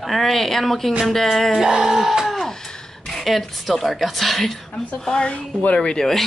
All right, Animal Kingdom Day. Yeah! It's still dark outside. I'm so sorry. What are we doing?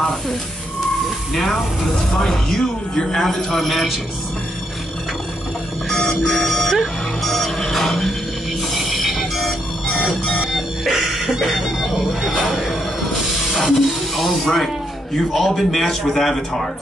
Now, let's find you your avatar matches. All right, you've all been matched with avatars.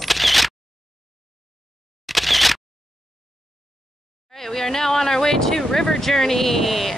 Alright, we are now on our way to River Journey.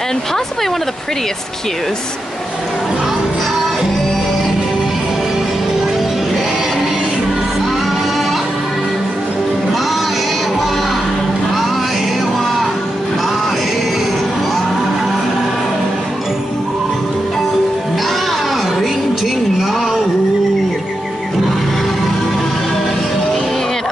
And possibly one of the prettiest queues.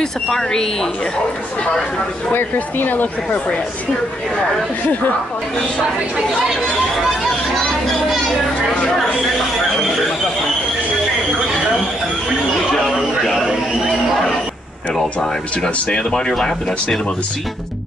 To Safari, where Christina looks appropriate. At all times, do not stand them on your lap. Do not stand them on the seat.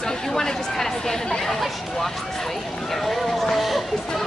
So if you want to just kind of stand in the middle as she walks this way, you can get her.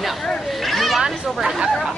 No. Mulan is over at Epcot.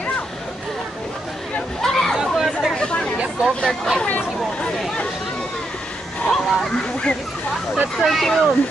Yep, go over there quick because he won't stay. That's so cute.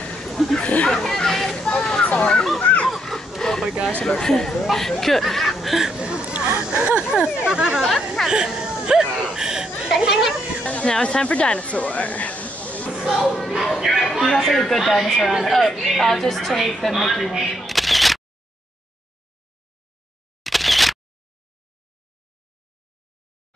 oh my gosh, I'm upset. Good. now it's time for dinosaur. You have a good dinosaur on it. Oh, I'll just take the Mickey one.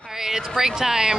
Alright, it's break time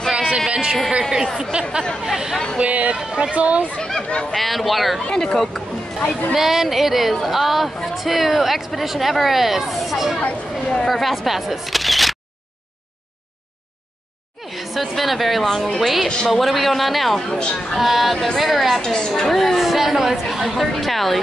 for us adventurers with pretzels and water and a Coke. Then it is off to Expedition Everest for fast passes. Okay, so it's been a very long wait, but what are we going on now? Uh, the River Rapids. I don't know what it's called. Kali.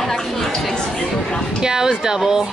Yeah, it was double.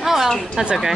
Oh well. That's okay.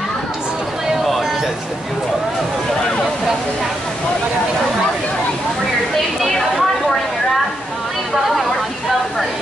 Safety upon boarding your app, please buckle your seatbelt first.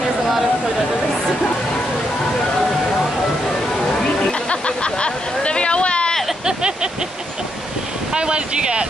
There's a lot of food under this. You get?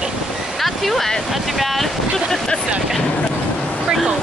Not too wet. Not too bad. Sprinkled.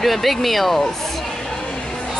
We're doing big meals.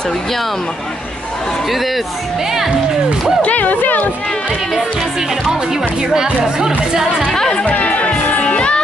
So yum. Let's do this. Okay, let's do it. My name is Jessie, and all of you are here at the Dakota Matata. No!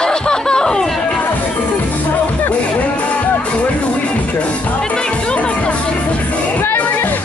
Where do we feature? It's like Zumba sessions. Right, we're gonna.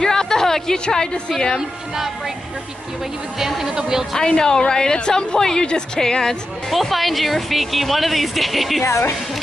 You're off the hook. You tried to see him. Cannot break Rafiki away. He was dancing with a wheelchair. I know, right? At some point, you just can't. We'll find you, Rafiki, one of these days. Yeah. Greetings,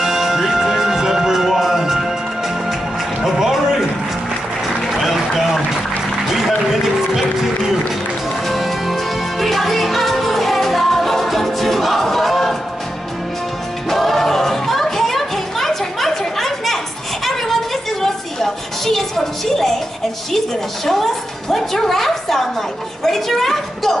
She is from Chile, and she's gonna show us what giraffes sound like. Ready, giraffe? Go.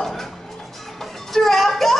Giraffe, go.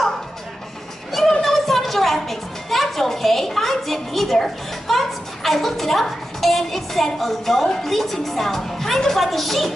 You don't know what sound a giraffe makes. That's okay. I didn't either. But I looked it up, and it said a low bleating sound, kind of like a sheep.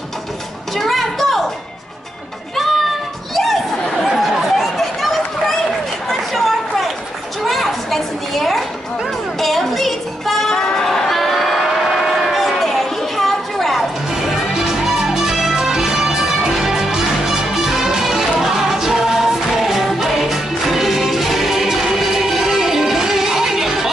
Giraffe, go.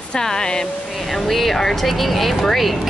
Time. And we are taking a break. And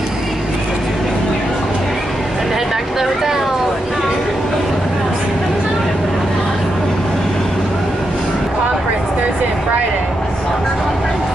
head back to the hotel. Conference Thursday and Friday.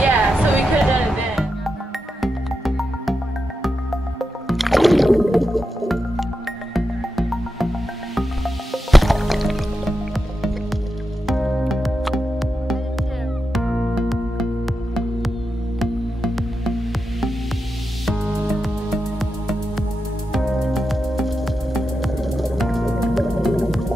Yeah, so we could have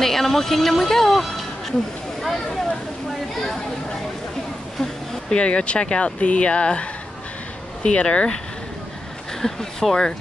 Animal Kingdom we go. We gotta go check out the uh, theater for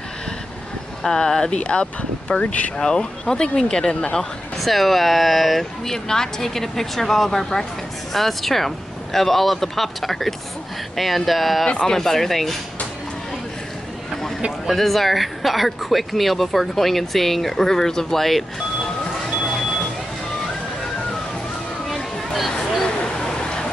uh, the Up Bird Show. I don't think we can get in though. So, uh, We have not taken a picture of all of our breakfasts. oh, that's true. Of all of the Pop Tarts and uh, almond butter things. But this is our, our quick meal before going and seeing Rivers of Light.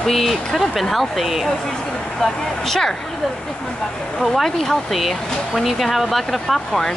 We could have been healthy. Oh, so you're just gonna bucket? Sure. What are the fifth one bucket? But why be healthy when you can have a bucket of popcorn?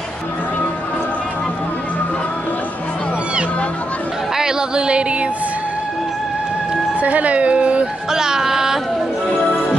All right, lovely ladies. Say hello. Hola.